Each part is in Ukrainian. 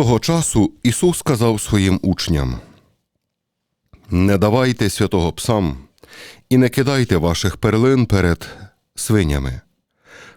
Того часу Ісус сказав своїм учням: Не давайте святого псам і не кидайте ваших перлин перед свинями,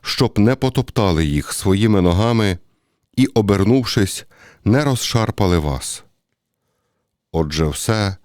щоб не потоптали їх своїми ногами і, обернувшись, не розшарпали вас. Отже, все,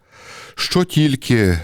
що тільки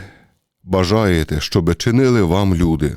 бажаєте, щоби чинили вам люди,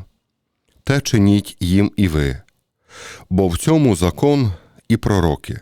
те чиніть їм і ви, бо в цьому закон і пророки.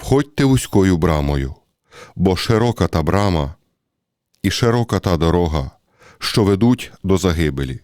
Входьте вузькою брамою, бо широка та брама і широка та дорога, що ведуть до загибелі,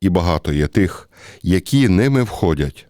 і багато є тих, які ними входять.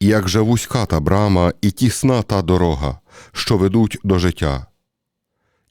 І як же вузька та брама і тісна та дорога, що ведуть до життя,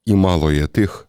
і мало є тих,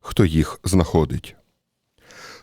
хто їх знаходить.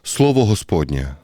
Слово Господнє.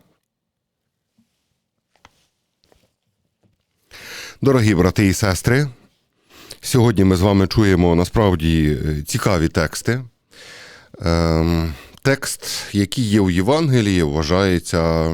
Дорогі брати і сестри, сьогодні ми з вами чуємо насправді е, цікаві тексти. Ем, Текст, який є у Євангелії, вважається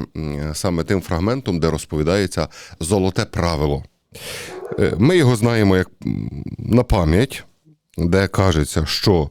саме тим фрагментом, де розповідається золоте правило. Е, Ми його знаємо як на пам'ять, де кажеться, що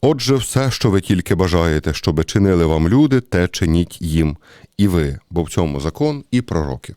отже, все, що ви тільки бажаєте, щоби чинили вам люди, те чиніть їм і ви, бо в цьому закон і пророки.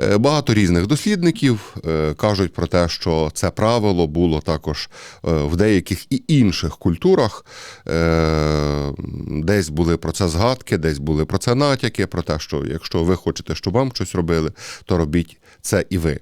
Е, Багато різних дослідників е, кажуть про те, що це правило було також е, в деяких і інших культурах. Десь були про це згадки, десь були про це натяки, про те, що якщо ви хочете, щоб вам щось робили, то робіть це і ви.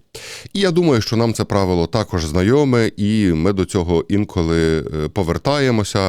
І я думаю, що нам це правило також знайоме, і ми до цього інколи повертаємося.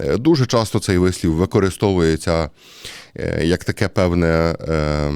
Е, Дуже часто цей вислів використовується е, як таке певне е,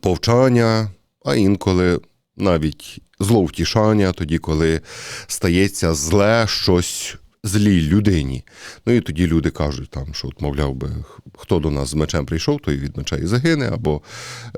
повчання, а інколи навіть зловтішання, тоді, коли стається зле щось злій людині. Ну і тоді люди кажуть, там, що, от, мовляв би, хто до нас з мечем прийшов, той від меча і загине, або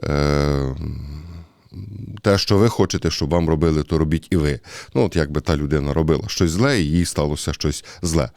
е, те, що ви хочете, щоб вам робили, то робіть і ви. Ну, от якби та людина робила щось зле, і їй сталося щось зле.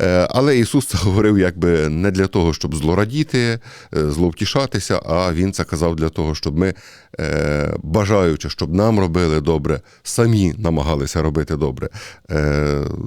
Е, Але Ісус це говорив якби не для того, щоб злорадіти, е, зловтішатися, а Він це казав для того, щоб ми, е, бажаючи, щоб нам робили добре, самі намагалися робити добре.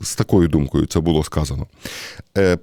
З такою думкою це було сказано.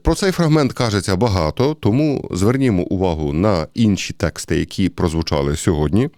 Про цей фрагмент кажеться багато, тому звернімо увагу на інші тексти, які прозвучали сьогодні.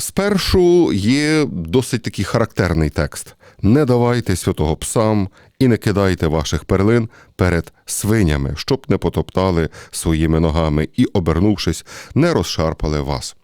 Спершу є досить такий характерний текст: не давайте святого псам і не кидайте ваших перлин перед свинями, щоб не потоптали своїми ногами і, обернувшись, не розшарпали вас.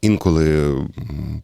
Інколи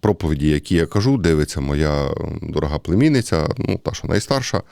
проповіді, які я кажу, дивиться моя дорога племінниця, ну та що найстарша.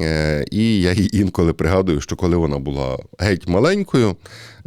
Е, І я їй інколи пригадую, що коли вона була геть маленькою,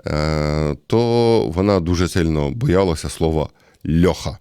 е, то вона дуже сильно боялася слова льоха.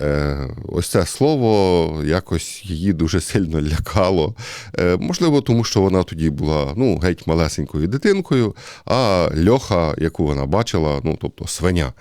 Е, Ось це слово якось її дуже сильно лякало. Е, Можливо, тому що вона тоді була ну, геть малесенькою дитинкою, а льоха, яку вона бачила, ну тобто свиня,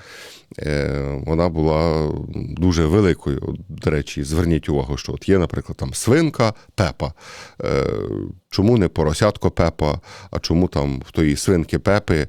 е, вона була дуже великою. До речі, зверніть увагу, що от є, наприклад, там свинка Пепа. Чому не поросятко Пепа, а чому там в тої свинки Пепи,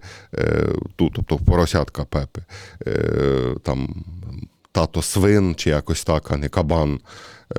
тобто поросятка Пепи, там тато свин чи якось так, а не кабан.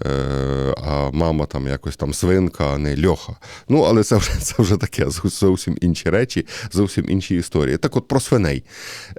Е, А мама там якось там свинка, а не льоха. Ну, але це вже це вже таке зовсім інші речі, зовсім інші історії. Так от про свиней.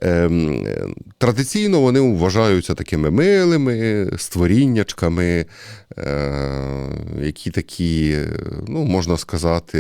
Ем, Традиційно вони вважаються такими милими створіннячками, е, які такі, ну, можна сказати,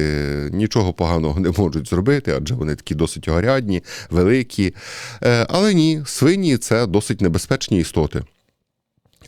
нічого поганого не можуть зробити, адже вони такі досить огорядні, великі. Е, Але ні, свині це досить небезпечні істоти.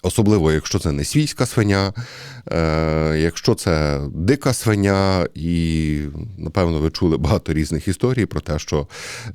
Особливо, якщо це не свійська свиня, е, якщо це дика свиня, і напевно ви чули багато різних історій про те, що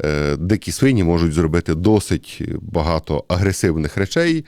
е, дикі свині можуть зробити досить багато агресивних речей.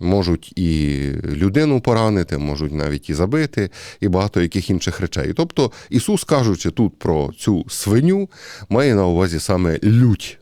Можуть і людину поранити, можуть навіть і забити, і багато яких інших речей. Тобто Ісус, кажучи тут про цю свиню, має на увазі саме лють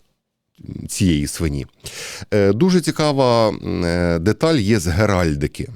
цієї свині. Е, Дуже цікава е, деталь є з геральдики.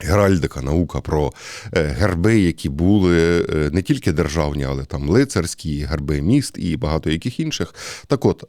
Геральдика, наука про е, герби, які були не тільки державні, але там лицарські, герби міст і багато яких інших. Так от,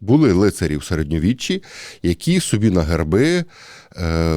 були лицарі в середньовіччі, які собі на герби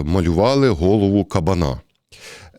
малювали голову кабана.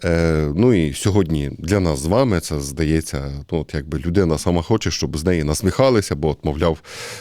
Е, ну і сьогодні для нас з вами це здається, ну от якби людина сама хоче, щоб з неї насміхалися, бо от, мовляв,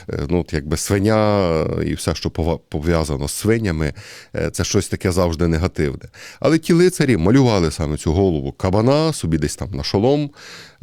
е, ну от якби свиня і все, що пов'язано з свинями, е, це щось таке завжди негативне. Але ті лицарі малювали саме цю голову кабана, собі десь там на шолом,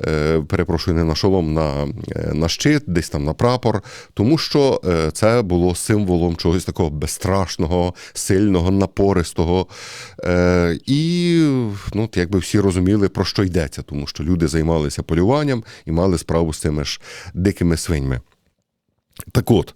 е, перепрошую, не на шолом, на, е, на щит, десь там на прапор, тому що е, це було символом чогось такого безстрашного, сильного, напористого. Е, І ну, якби всі розуміли, про що йдеться, тому що люди займалися полюванням і мали справу з цими ж дикими свиньми. Так от,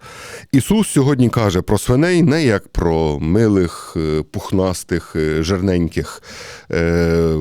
Ісус сьогодні каже про свиней не як про милих, е, пухнастих, е, жирненьких е,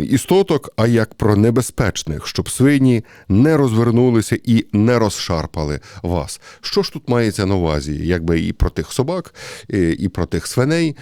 істоток, а як про небезпечних, щоб свині не розвернулися і не розшарпали вас. Що ж тут мається на увазі? Якби і про тих собак, е, і про тих свиней.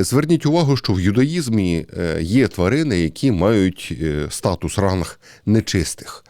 Зверніть увагу, що в юдаїзмі є тварини, які мають статус ранг нечистих.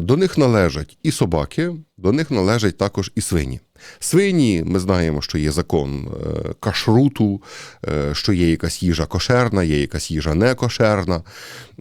До них належать і собаки, до них належать також і свині. Свині, ми знаємо, що є закон е, кашруту, е, що є якась їжа кошерна, є якась їжа некошерна.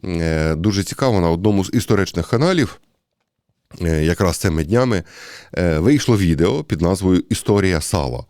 Е, Дуже цікаво, на одному з історичних каналів якраз цими днями вийшло відео під назвою Історія сала.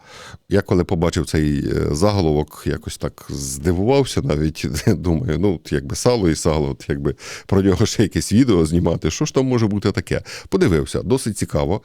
Я коли побачив цей е, заголовок, якось так здивувався, навіть думаю, ну якби сало і сало, от якби про нього ще якесь відео знімати. Що ж там може бути таке? Подивився, досить цікаво.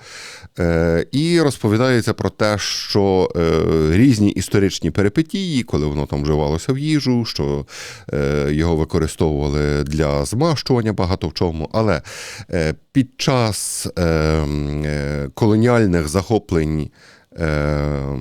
Е, І розповідається про те, що е, різні історичні перипетії, коли воно там вживалося в їжу, що е, його використовували для змащування багато в чому. Але е, під час е, е, колоніальних захоплень. Е,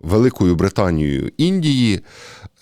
Великою Британією Індії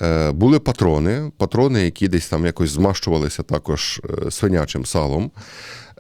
е, були патрони, патрони, які десь там якось змащувалися також е, свинячим салом.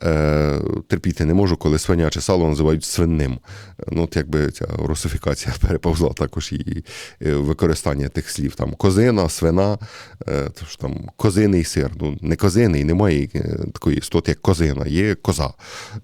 Е, терпіти не можу, коли свиняче сало називають свинним. Ну, от якби ця русифікація переповзла також і використання тих слів. Там козина, свина, е, то ж там козиний сир. Ну, не козиний, немає е, такої істоти, як козина, є коза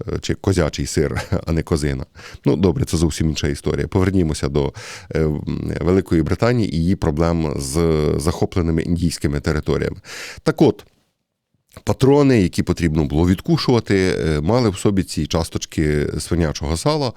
е, чи козячий сир, а не козина. Ну, добре, це зовсім інша історія. Повернімося до е, Великої Британії і її проблем з захопленими індійськими територіями. Так от. Патрони, які потрібно було відкушувати, е, мали в собі ці часточки свинячого сала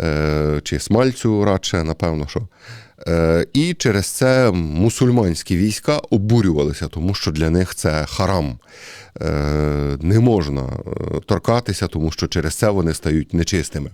е, чи смальцю радше, напевно, що. Е, І через це мусульманські війська обурювалися, тому що для них це харам. Не можна торкатися, тому що через це вони стають нечистими.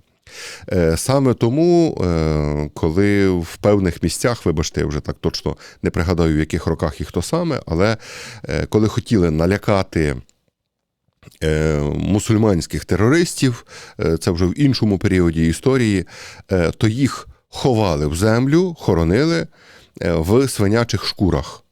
Е, Саме тому, е, коли в певних місцях, вибачте, я вже так точно не пригадаю, в яких роках і хто саме, але е, коли хотіли налякати мусульманських терористів, це вже в іншому періоді історії, то їх ховали в землю, хоронили в свинячих шкурах.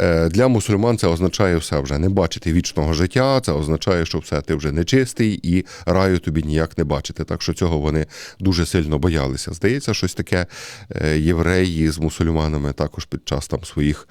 Е, Для мусульман це означає все вже не бачити вічного життя, це означає, що все ти вже нечистий і раю тобі ніяк не бачити. Так що цього вони дуже сильно боялися. Здається, щось таке е, євреї з мусульманами також під час там своїх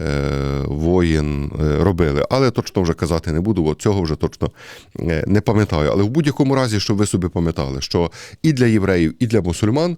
е, воїн робили. Але точно вже казати не буду, бо цього вже точно не пам'ятаю. Але в будь-якому разі, щоб ви собі пам'ятали, що і для євреїв, і для мусульман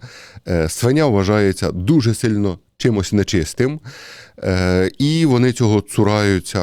свиня вважається дуже сильно чимось нечистим. Е, І вони цього цураються,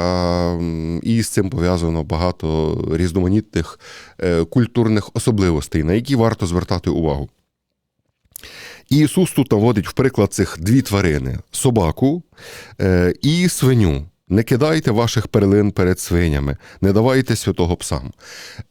і з цим пов'язано багато різноманітних е, культурних особливостей, на які варто звертати увагу. Ісус тут наводить в приклад цих дві тварини: собаку е, і свиню. Не кидайте ваших перлин перед свинями, не давайте святого псам.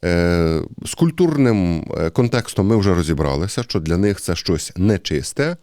Е, з культурним е, контекстом ми вже розібралися, що для них це щось нечисте.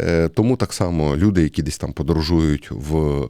Е, тому так само люди, які десь там подорожують в е,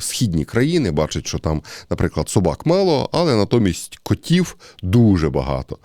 східні країни, бачать, що там, наприклад, собак мало, але натомість котів дуже багато.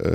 Е,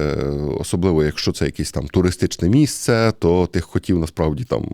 особливо, якщо це якесь там туристичне місце, то тих котів насправді там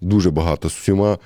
дуже багато з всіма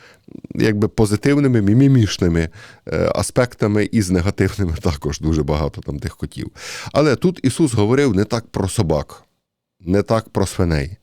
якби позитивними, мімімішними е, аспектами і з негативними також дуже багато там тих котів. Але тут Ісус говорив не так про собак, не так про свиней.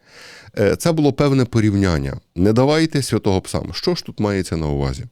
Е, Це було певне порівняння. Не давайте святого псам. Що ж тут мається на увазі?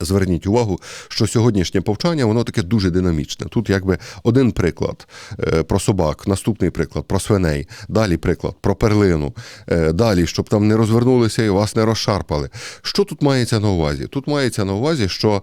Зверніть увагу, що сьогоднішнє повчання воно таке дуже динамічне. Тут якби один приклад е, про собак, наступний приклад про свиней, далі приклад про перлину, е, далі, щоб там не розвернулися і вас не розшарпали. Що тут мається на увазі? Тут мається на увазі, що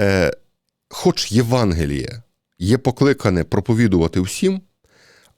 е, хоч Євангеліє є покликане проповідувати всім,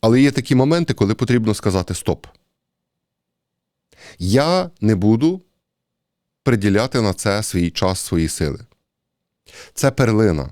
але є такі моменти, коли потрібно сказати стоп. Я не буду приділяти на це свій час, свої сили. Це перлина.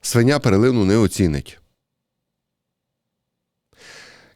Свиня перлину не оцінить.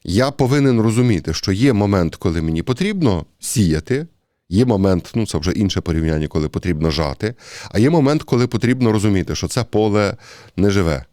Я повинен розуміти, що є момент, коли мені потрібно сіяти, є момент, ну це вже інше порівняння, коли потрібно жати, а є момент, коли потрібно розуміти, що це поле не живе.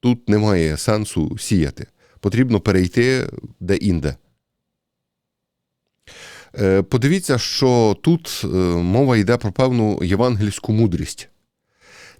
Тут немає сенсу сіяти. Потрібно перейти де-інде. Е, Подивіться, що тут е, мова йде про певну євангельську мудрість.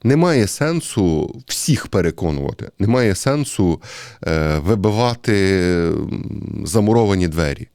Немає сенсу всіх переконувати, немає сенсу е, вибивати замуровані двері.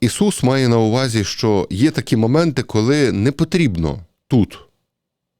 Ісус має на увазі, що є такі моменти, коли не потрібно тут,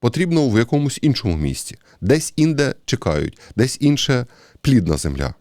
потрібно в якомусь іншому місці, десь інде чекають, десь інше плідна земля.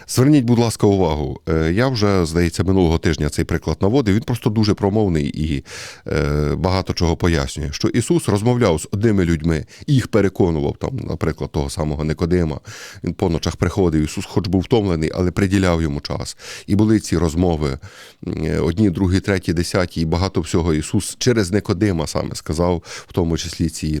Зверніть, будь ласка, увагу. Е, Я вже, здається, минулого тижня цей приклад наводив. Він просто дуже промовний і е, багато чого пояснює. Що Ісус розмовляв з одними людьми їх переконував, там, наприклад, того самого Никодима. Він по ночах приходив. Ісус, хоч був втомлений, але приділяв йому час. І були ці розмови е, одні, другі, треті, десяті, і багато всього. Ісус через Никодима саме сказав, в тому числі ці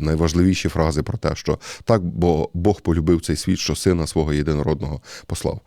найважливіші фрази про те, що так, бо Бог полюбив цей світ, що сина свого єдинородного послав.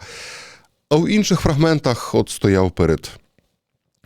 А в інших фрагментах от стояв перед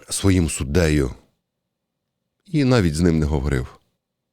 своїм суддею і навіть з ним не говорив,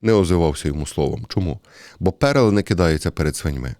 не озивався йому словом. Чому? Бо перел не кидається перед свиньми.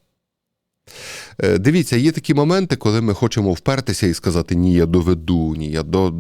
Е, Дивіться, є такі моменти, коли ми хочемо впертися і сказати, ні, я доведу, ні, я до,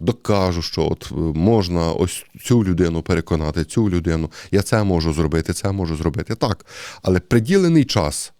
докажу, що от е, можна ось цю людину переконати, цю людину, я це можу зробити, це можу зробити. Так, але приділений час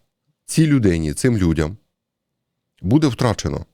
цій людині, цим людям буде втрачено.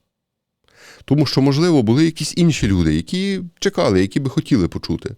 Тому що, можливо, були якісь інші люди, які чекали, які би хотіли почути.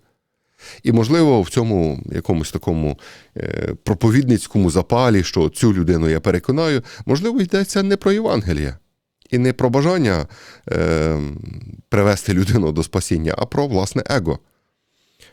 І, можливо, в цьому якомусь такому е, проповідницькому запалі, що цю людину я переконаю, можливо, йдеться не про Євангеліє і не про бажання е, привести людину до спасіння, а про власне его.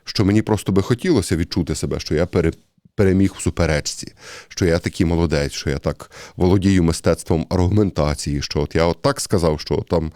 Що мені просто би хотілося відчути себе, що я пере, переміг в суперечці, що я такий молодець, що я так володію мистецтвом аргументації, що от я от так сказав, що там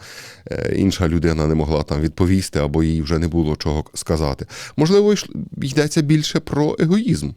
е, інша людина не могла там відповісти, або їй вже не було чого сказати. Можливо, йдеться більше про егоїзм,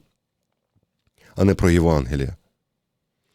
а не про Євангеліє.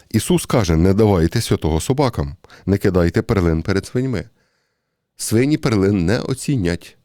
Ісус каже: не давайте святого собакам, не кидайте перлин перед свиньми. Свині перлин не оцінять.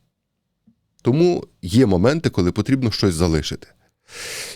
Тому є моменти, коли потрібно щось залишити.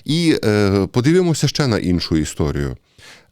І е, подивимося ще на іншу історію.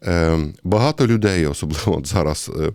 Е, багато людей, особливо от зараз е,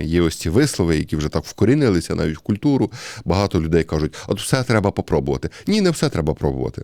є ось ці вислови, які вже так вкорінилися навіть в культуру. Багато людей кажуть, от все треба попробувати. Ні, не все треба пробувати.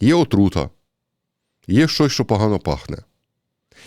Є отрута, є щось, що погано пахне.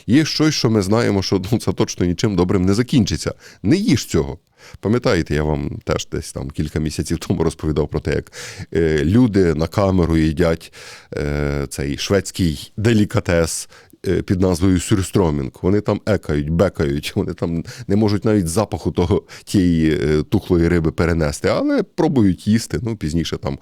Є щось, що ми знаємо, що ну, це точно нічим добрим не закінчиться. Не їж цього. Пам'ятаєте, я вам теж десь там кілька місяців тому розповідав про те, як е, люди на камеру їдять е, цей шведський делікатес е, під назвою сюрстромінг. Вони там екають, бекають, вони там не можуть навіть запаху того тієї тухлої риби перенести, але пробують їсти. Ну, пізніше там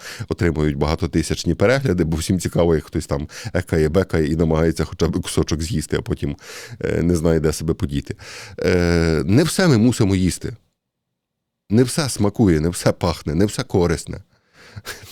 отримують багатотисячні перегляди, бо всім цікаво, як хтось там екає, бекає і намагається хоча б кусочок з'їсти, а потім не знає, де себе подіти. Не все ми мусимо їсти. Не все смакує, не все пахне, не все корисне.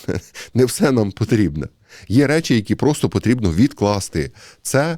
Не все нам потрібне. Є речі, які просто потрібно відкласти. Це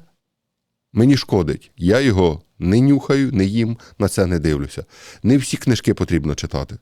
мені шкодить. Я його не нюхаю, не їм, на це не дивлюся. Не всі книжки потрібно читати.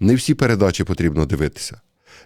Не всі передачі потрібно дивитися.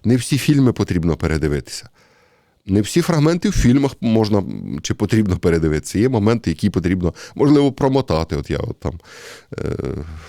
Не всі фільми потрібно передивитися. Не всі фрагменти в фільмах можна чи потрібно передивитися. Є моменти, які потрібно, можливо, промотати. От я от там е,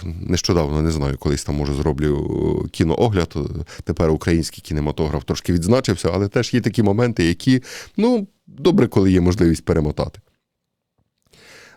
нещодавно не знаю, колись там може зроблю кіноогляд. Тепер український кінематограф трошки відзначився, але теж є такі моменти, які ну, добре, коли є можливість перемотати.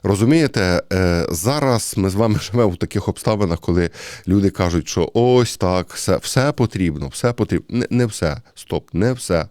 Розумієте, е, зараз ми з вами живемо в таких обставинах, коли люди кажуть, що ось так, все, все потрібно, все потрібно. Не, не все. Стоп, не все.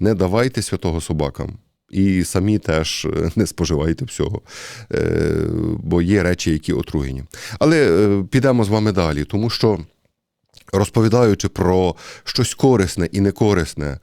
Не давайте святого собакам. І самі теж е, не споживайте всього, Е, бо є речі, які отруєні. Але е, підемо з вами далі, тому що. Розповідаючи про щось корисне і некорисне,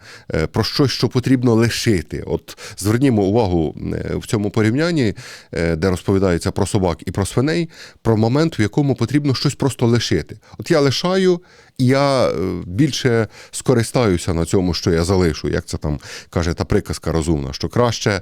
про щось, що потрібно лишити. От звернімо увагу в цьому порівнянні, де розповідається про собак і про свиней, про момент, в якому потрібно щось просто лишити. От я лишаю, я е, більше скористаюся на цьому, що я залишу. Як це там каже та приказка розумна, що краще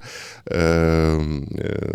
е, е,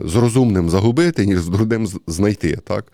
з розумним загубити, ніж з дурним знайти. Так?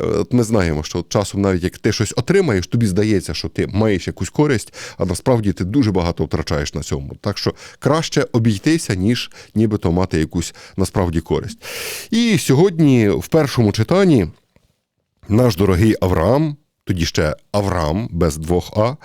Е, От ми знаємо, що часом, навіть як ти щось отримаєш, тобі здається, що ти маєш якусь користь, а насправді ти дуже багато втрачаєш на цьому. Так що краще обійтися, ніж нібито мати якусь насправді користь. І сьогодні в першому читанні наш дорогий Авраам, тоді ще Авраам без двох А,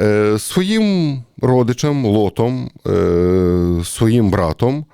е, своїм родичем, лотом, е, своїм братом,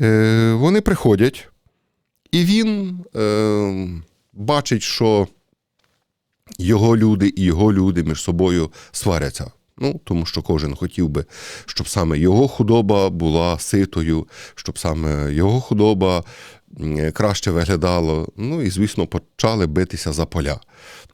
е, вони приходять, і він бачить, що його люди і його люди між собою сваряться. Ну, тому що кожен хотів би, щоб саме його худоба була ситою, щоб саме його худоба краще виглядала. Ну і, звісно, почали битися за поля.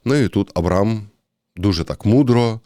Ну і тут Абрам дуже так мудро,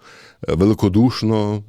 е, великодушно,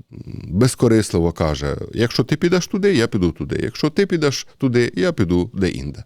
безкорисливо каже: якщо ти підеш туди, я піду туди. Якщо ти підеш туди, я піду де-інде.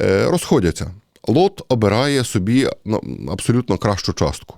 Е, Розходяться. Лот обирає собі ну, абсолютно кращу частку.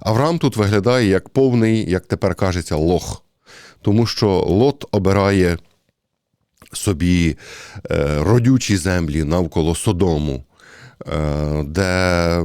Авраам тут виглядає як повний, як тепер кажеться, лох. Тому що Лот обирає собі е, родючі землі навколо Содому, е, де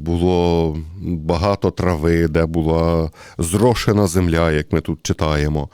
було багато трави, де була зрошена земля, як ми тут читаємо.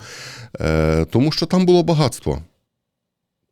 Е, тому що там було багатство.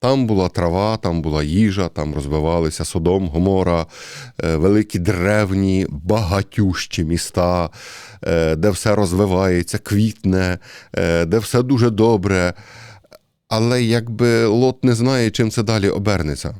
Там була трава, там була їжа, там розвивалися Содом, Гомора, е, великі древні, багатющі міста, е, де все розвивається, квітне, е, де все дуже добре. Але якби Лот не знає, чим це далі обернеться.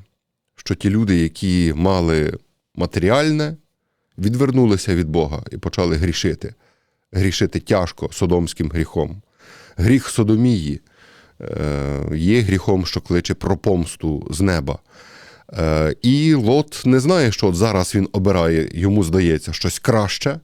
Що ті люди, які мали матеріальне, відвернулися від Бога і почали грішити. Грішити тяжко содомським гріхом. Гріх Содомії є гріхом, що кличе про помсту з неба. Е, І Лот не знає, що от зараз він обирає, йому здається, щось краще,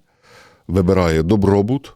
вибирає добробут,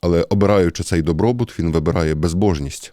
але обираючи цей добробут, він вибирає безбожність.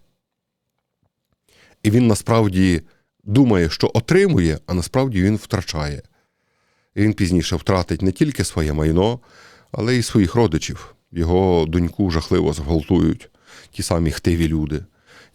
І він насправді думає, що отримує, а насправді він втрачає. І він пізніше втратить не тільки своє майно, але й своїх родичів. Його доньку жахливо зґвалтують ті самі хтиві люди,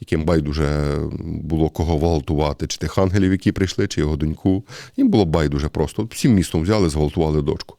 яким байдуже було кого гвалтувати, чи тих ангелів, які прийшли, чи його доньку. Їм було байдуже просто. Всім містом взяли, зґвалтували дочку.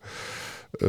Е,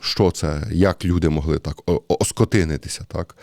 Що це? Як люди могли так оскотинитися? Так?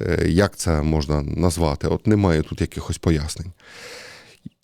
Е, Як це можна назвати? От немає тут якихось пояснень.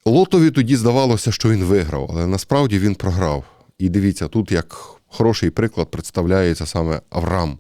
Лотові тоді здавалося, що він виграв, але насправді він програв. І дивіться, тут як хороший приклад представляється саме Авраам,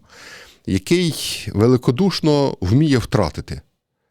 який великодушно вміє втратити.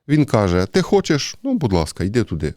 Він каже: Ти хочеш? Ну, будь ласка, йди туди.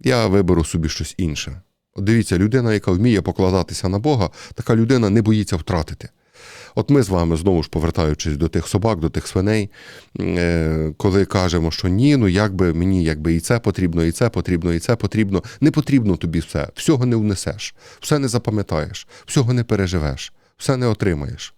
Я виберу собі щось інше. От дивіться, людина, яка вміє покладатися на Бога, така людина не боїться втратити. От ми з вами знову ж повертаючись до тих собак, до тих свиней, е, коли кажемо, що ні, ну якби мені якби і це потрібно, і це потрібно, і це потрібно. Не потрібно тобі все. Всього не внесеш, все не запам'ятаєш, всього не переживеш, все не отримаєш.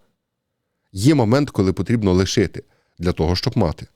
Є момент, коли потрібно лишити для того, щоб мати.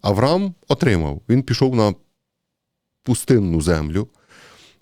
Авраам отримав. Він пішов на пустинну землю,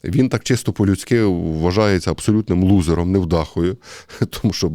Він так чисто по-людськи вважається абсолютним лузером, невдахою, тому що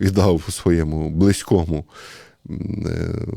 віддав своєму близькому е,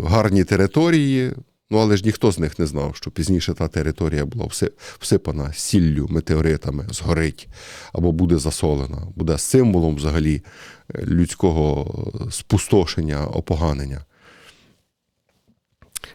гарні території. Ну, але ж ніхто з них не знав, що пізніше та територія була всипана сіллю, метеоритами, згорить або буде засолена, буде символом взагалі е, людського спустошення, опоганення.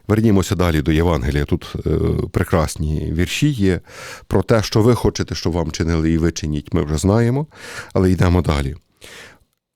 Вернімося далі до Євангелія. Тут е, прекрасні вірші є про те, що ви хочете, щоб вам чинили, і ви чиніть, ми вже знаємо, але йдемо далі.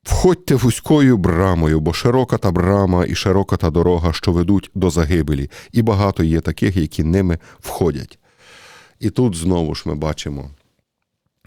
Входьте вузькою брамою, бо широка та брама і широка та дорога, що ведуть до загибелі, і багато є таких, які ними входять. І тут знову ж ми бачимо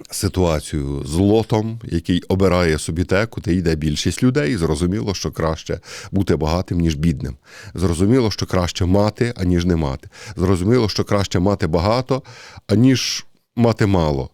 ситуацію з лотом, який обирає собі те, куди йде більшість людей. Зрозуміло, що краще бути багатим, ніж бідним. Зрозуміло, що краще мати, аніж не мати. Зрозуміло, що краще мати багато, аніж мати мало.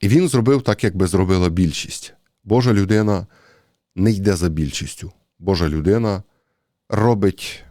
І він зробив так, як би зробила більшість. Божа людина не йде за більшістю. Божа людина робить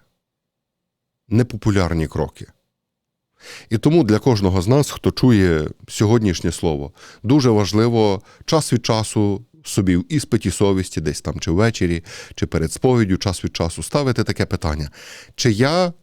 непопулярні кроки. І тому для кожного з нас, хто чує сьогоднішнє слово, дуже важливо час від часу собі в іспиті совісті, десь там чи ввечері, чи перед сповіддю, час від часу ставити таке питання: чи я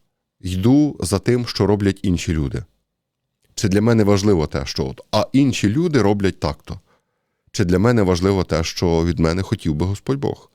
йду за тим, що роблять інші люди? Чи для мене важливо те, що от, а інші люди роблять так-то? Чи для мене важливо те, що від мене хотів би Господь Бог?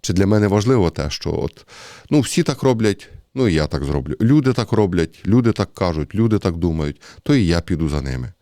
Чи для мене важливо те, що от, ну, всі так роблять, ну і я так зроблю. Люди так роблять, люди так кажуть, люди так думають, то і я піду за ними.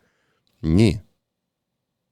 Ні.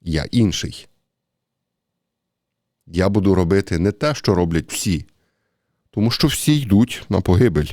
Я інший. Я буду робити не те, що роблять всі, тому що всі йдуть на погибель.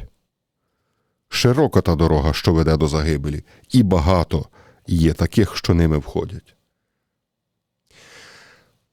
Широка та дорога, що веде до загибелі, і багато є таких, що ними входять.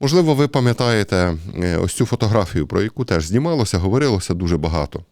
Можливо, ви пам'ятаєте е, ось цю фотографію, про яку теж знімалося, говорилося дуже багато.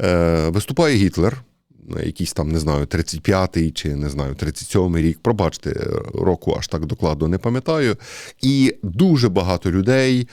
Е, Виступає Гітлер, на якийсь там, не знаю, 35-й чи не знаю, 37-й рік. Пробачте, е, року аж так докладно не пам'ятаю. І дуже багато людей.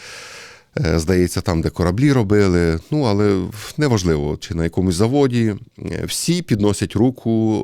Е, Здається, там, де кораблі робили, ну але неважливо, чи на якомусь заводі, е, всі підносять руку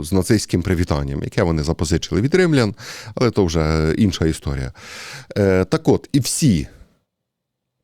е, з нацистським привітанням, яке вони запозичили від римлян, але то вже інша історія. Так от, і всі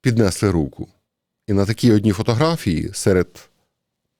піднесли руку. І на такій одній фотографії серед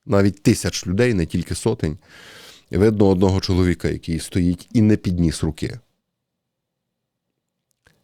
навіть тисяч людей, не тільки сотень, видно одного чоловіка, який стоїть і не підніс руки.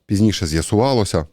Пізніше з'ясувалося,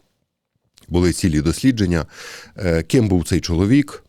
були цілі дослідження, е, ким був цей чоловік.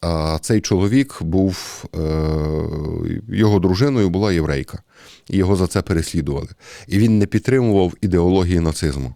А цей чоловік був е, його дружиною була єврейка, і його за це переслідували. І він не підтримував ідеології нацизму.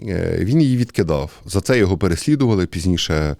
Е, Він її відкидав. За це його переслідували. Пізніше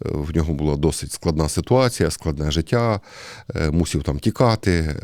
в нього була досить складна ситуація, складне життя, мусив там тікати.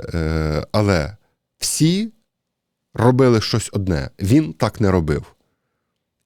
Але всі робили щось одне. Він так не робив.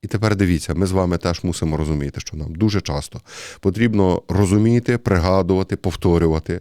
І тепер дивіться, ми з вами теж мусимо розуміти, що нам дуже часто потрібно розуміти, пригадувати, повторювати,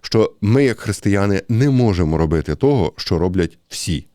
що ми, як християни, не можемо робити того, що роблять всі.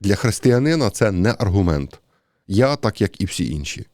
Для християнина це не аргумент. Я так, як і всі інші.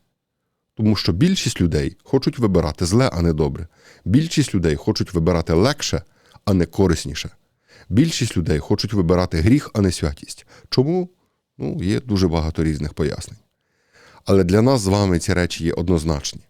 Тому що більшість людей хочуть вибирати зле, а не добре. Більшість людей хочуть вибирати легше, а не корисніше. Більшість людей хочуть вибирати гріх, а не святість. Чому? Ну, є дуже багато різних пояснень. Але для нас з вами ці речі є однозначні.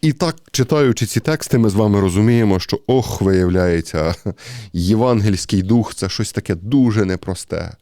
І так, читаючи ці тексти, ми з вами розуміємо, що ох, виявляється, євангельський дух це щось таке дуже непросте.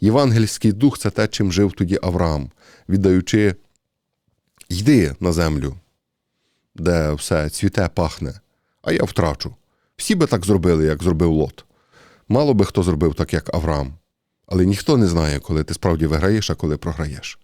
Євангельський дух це те, чим жив тоді Авраам, віддаючи йди на землю, де все цвіте, пахне, а я втрачу. Всі би так зробили, як зробив Лот. Мало би хто зробив так, як Авраам. Але ніхто не знає, коли ти справді виграєш, а коли програєш.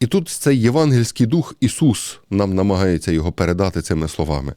І тут цей євангельський дух Ісус нам намагається його передати цими словами.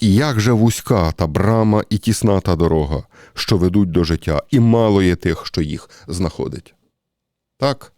І як же вузька та брама і тісна та дорога, що ведуть до життя, і мало є тих, що їх знаходить. Так?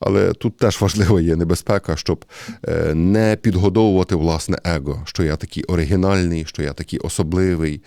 Але тут теж важлива є небезпека, щоб е, не підгодовувати власне его, що я такий оригінальний, що я такий особливий,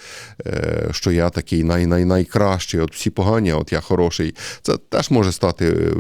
е, що я такий най, най, найкращий. От всі погані, а от я хороший. Це теж може стати е,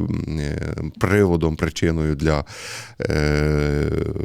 приводом, причиною для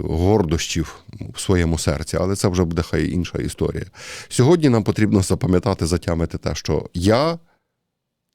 гордощів в своєму серці, але це вже буде хай інша історія. Сьогодні нам потрібно запам'ятати, затямити те, що я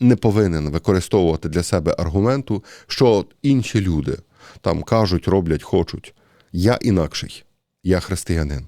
не повинен використовувати для себе аргументу, що інші люди там кажуть, роблять, хочуть. Я інакший, я християнин.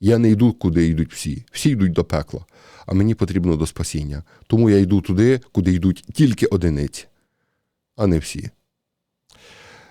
Я не йду, куди йдуть всі. Всі йдуть до пекла, а мені потрібно до спасіння. Тому я йду туди, куди йдуть тільки одиниці, а не всі.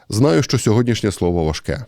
Знаю, що сьогоднішнє слово важке,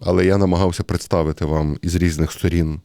але я намагався представити вам із різних сторін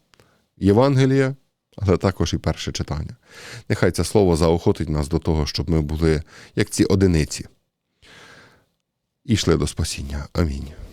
Євангелія, але також і перше читання. Нехай це слово заохотить нас до того, щоб ми були як ці одиниці і йшли до спасіння. Амінь.